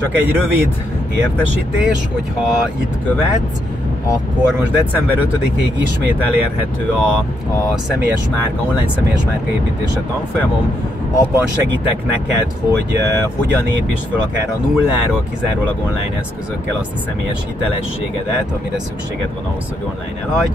Csak egy rövid értesítés, hogyha itt követsz, akkor most december 5-ig ismét elérhető a, a személyes márka, online személyes márka építése tanfolyamom. Abban segítek neked, hogy uh, hogyan építsd fel akár a nulláról kizárólag online eszközökkel azt a személyes hitelességedet, amire szükséged van ahhoz, hogy online elhagy.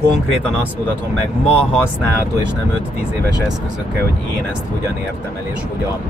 Konkrétan azt mutatom meg ma használható és nem 5-10 éves eszközökkel, hogy én ezt hogyan értem el és hogyan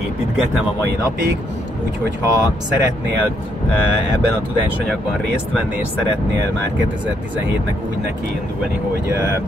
építgetem a mai napig, úgyhogy ha szeretnél eh, ebben a tudásanyagban részt venni, és szeretnél már 2017-nek úgy neki indulni, hogy eh,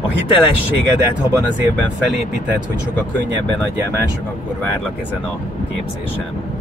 a hitelességedet abban az évben felépíted, hogy sokkal könnyebben adjál mások, akkor várlak ezen a képzésen.